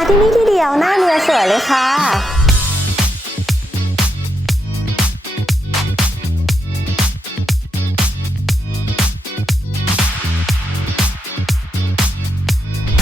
มาที่นี่ที่เดียวหน้าเรียวสวยเลยค่ะ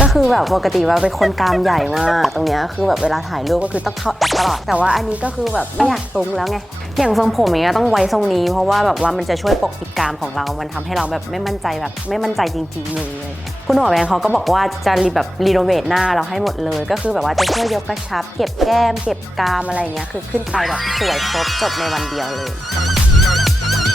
ก็คือแบบปกติว่าเป็นคนกรามใหญ่มากตรงเนี้ยคือแบบเวลาถ่ายรูปก็คือต้องเข้าแอปตลอด แต่ว่าอันนี้ก็คือแบบไม่อยากตุ้งแล้วไงอย่างทรงผมอย่างเงี้ยต้องไว้ทรงนี้ เพราะว่าแบบว่ามันจะช่วยปกปิดกรามของเรา มันทำให้เราแบบไม่มั่นใจแบบไม่มั่นใจจริงๆเลยอะไรเงี้ย คุณหมอแบงค์เขาก็บอกว่าจะรีแบบรีโนเวทหน้าเราให้หมดเลย ก็คือแบบว่าจะช่วยยกกระชับ เก็บแก้ม เก็บกรามอะไรเงี้ยคือขึ้นไปแบบสวยครบจบในวันเดียวเลย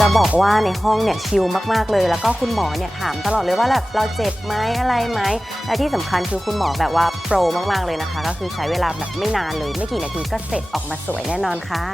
จะบอกว่าในห้องเนี่ยชิลมากๆเลย แล้วก็คุณหมอเนี่ยถามตลอดเลยว่าแบบเราเจ็บไหมอะไรไหมและที่สำคัญคือคุณหมอแบบว่าโปรมากๆเลยนะคะ ก็คือใช้เวลาแบบไม่นานเลย ไม่กี่นาทีก็เสร็จออกมาสวยแน่นอนค่ะ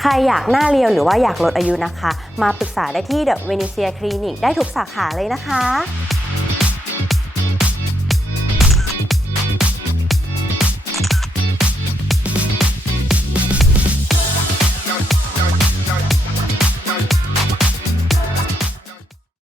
ใครอยากหน้าเรียวหรือว่าอยากลดอายุนะคะ มาปรึกษาได้ที่เดอะเวนิเซียคลินิกได้ทุกสาขาเลยนะคะ